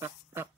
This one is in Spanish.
Mm-hmm.